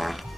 Bye.